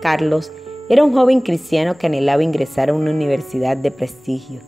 Carlos era un joven cristiano que anhelaba ingresar a una universidad de prestigio.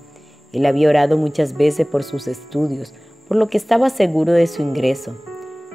Él había orado muchas veces por sus estudios, por lo que estaba seguro de su ingreso.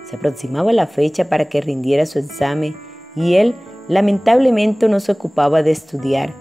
Se aproximaba la fecha para que rindiera su examen y él lamentablemente no se ocupaba de estudiar,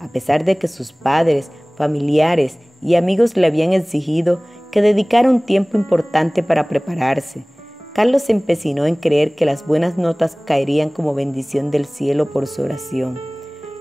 a pesar de que sus padres, familiares y amigos le habían exigido que dedicara un tiempo importante para prepararse. Carlos se empecinó en creer que las buenas notas caerían como bendición del cielo por su oración.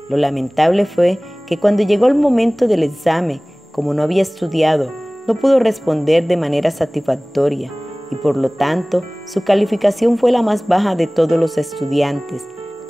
Lo lamentable fue que cuando llegó el momento del examen, como no había estudiado, no pudo responder de manera satisfactoria y por lo tanto su calificación fue la más baja de todos los estudiantes.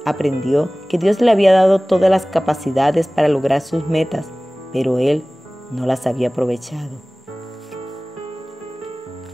Aprendió que Dios le había dado todas las capacidades para lograr sus metas, pero él no las había aprovechado.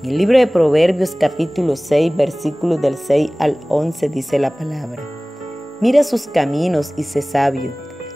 En el libro de Proverbios capítulo 6 versículos del 6 al 11 dice la palabra, Mira sus caminos y sé sabio,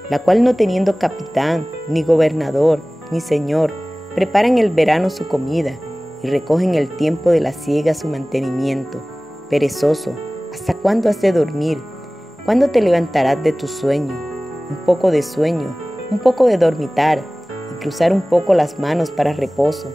la cual no teniendo capitán, ni gobernador, ni señor, preparan el verano su comida y recogen el tiempo de la siega su mantenimiento. Perezoso, ¿hasta cuándo has de dormir? ¿Cuándo te levantarás de tu sueño? Un poco de sueño, un poco de dormitar y cruzar un poco las manos para reposo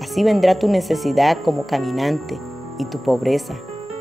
Así vendrá tu necesidad como caminante y tu pobreza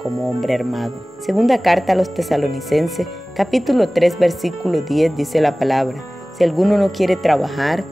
como hombre armado. Segunda carta a los tesalonicenses, capítulo 3, versículo 10 dice la palabra, si alguno no quiere trabajar,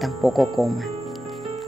tampoco coma.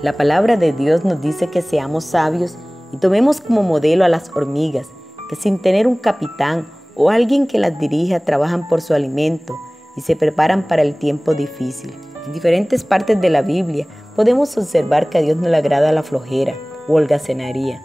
La palabra de Dios nos dice que seamos sabios y tomemos como modelo a las hormigas, que sin tener un capitán o alguien que las dirija trabajan por su alimento y se preparan para el tiempo difícil. En diferentes partes de la Biblia podemos observar que a Dios no le agrada la flojera o holgazanería.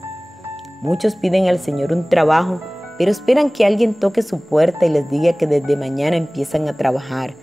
Muchos piden al Señor un trabajo, pero esperan que alguien toque su puerta y les diga que desde mañana empiezan a trabajar.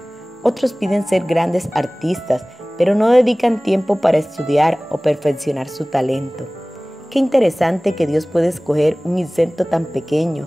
Otros piden ser grandes artistas, pero no dedican tiempo para estudiar o perfeccionar su talento. Qué interesante que Dios puede escoger un insecto tan pequeño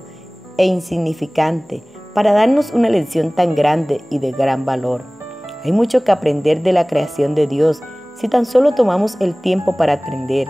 e insignificante para darnos una lección tan grande y de gran valor. Hay mucho que aprender de la creación de Dios si tan solo tomamos el tiempo para aprender.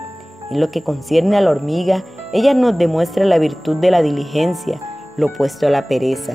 En lo que concierne a la hormiga, ella nos demuestra la virtud de la diligencia, lo opuesto a la pereza.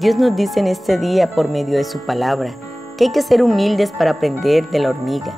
Dios nos dice en este día por medio de su palabra que hay que ser humildes para aprender de la hormiga.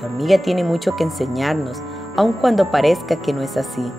La hormiga tiene mucho que enseñarnos, aun cuando parezca que no es así.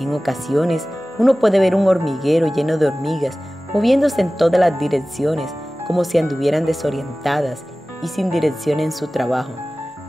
En ocasiones uno puede ver un hormiguero lleno de hormigas moviéndose en todas las direcciones como si anduvieran desorientadas y sin dirección en su trabajo,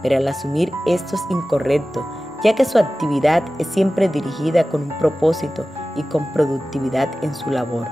pero al asumir esto es incorrecto, ya que su actividad es siempre dirigida con un propósito y con productividad en su labor.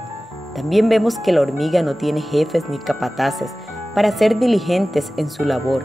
También vemos que la hormiga no tiene jefes ni capataces para ser diligentes en su labor.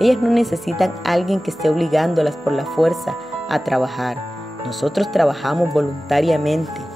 Ellas no necesitan a alguien que esté obligándolas por la fuerza a trabajar. Nosotros trabajamos voluntariamente.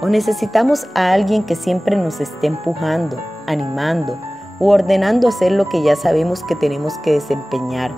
O necesitamos a alguien que siempre nos esté empujando, animando, o ordenando hacer lo que ya sabemos que tenemos que desempeñar.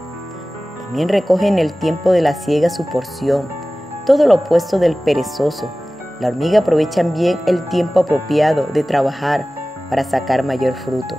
También recoge en el tiempo de la ciega su porción, todo lo opuesto del perezoso. La hormiga aprovecha bien el tiempo apropiado de trabajar para sacar mayor fruto.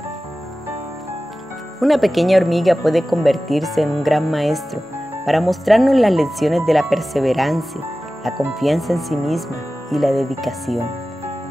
Una pequeña hormiga puede convertirse en un gran maestro para mostrarnos las lecciones de la perseverancia, la confianza en sí misma y la dedicación.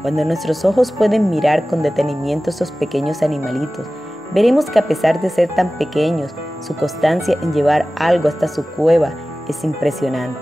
Cuando nuestros ojos pueden mirar con detenimiento esos pequeños animalitos, veremos que a pesar de ser tan pequeños, su constancia en llevar algo hasta su cueva es impresionante.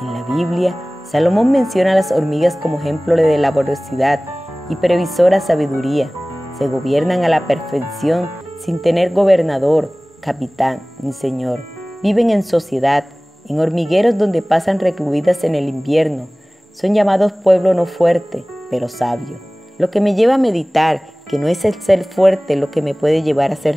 En la Biblia, Salomón menciona a las hormigas como ejemplo de laboriosidad y previsora sabiduría. Se gobiernan a la perfección sin tener gobernador, capitán ni señor. Viven en sociedad, en hormigueros donde pasan recluidas en el invierno. Son llamados pueblo no fuerte, pero sabio. Lo que me lleva a meditar que no es el ser fuerte lo que me puede llevar a ser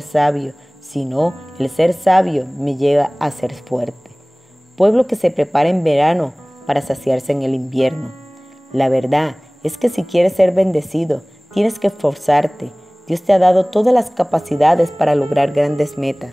sabio, sino el ser sabio me lleva a ser fuerte. Pueblo que se prepara en verano para saciarse en el invierno. La verdad es que si quieres ser bendecido, tienes que esforzarte. Dios te ha dado todas las capacidades para lograr grandes metas.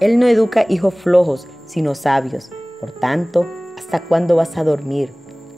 Él no educa hijos flojos, sino sabios. Por tanto, ¿hasta cuándo vas a dormir?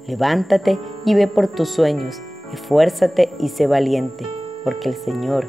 Levántate y ve por tus sueños, esfuérzate y sé valiente, porque el Señor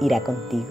irá contigo.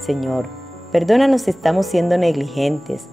Señor, perdónanos si estamos siendo negligentes,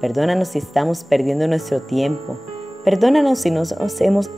perdónanos si estamos perdiendo nuestro tiempo, perdónanos si nos hemos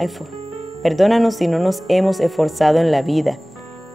Perdónanos si no nos hemos esforzado en la vida.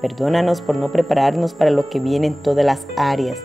Perdónanos por no prepararnos para lo que viene en todas las áreas.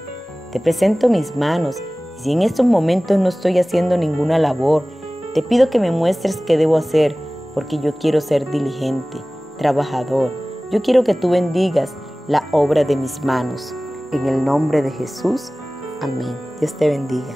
Te presento mis manos y si en estos momentos no estoy haciendo ninguna labor, te pido que me muestres qué debo hacer porque yo quiero ser diligente, trabajador. Yo quiero que tú bendigas la obra de mis manos. En el nombre de Jesús. Amén. Dios te bendiga.